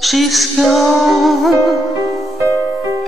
She's gone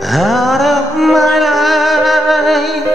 out of my life.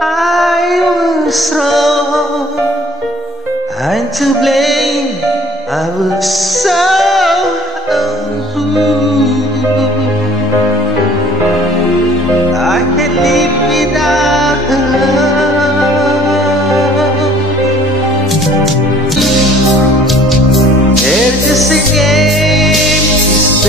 I was wrong. I'm to blame. I was so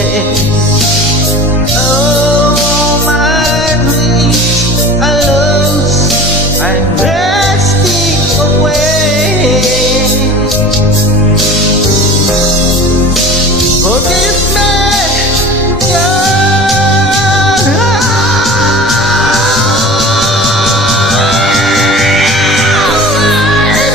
to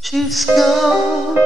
She's gone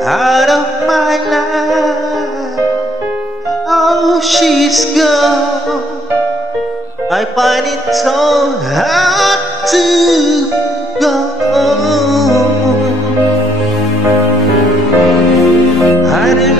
out of my life. Oh, she's gone. I find it so hard to.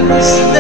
friends.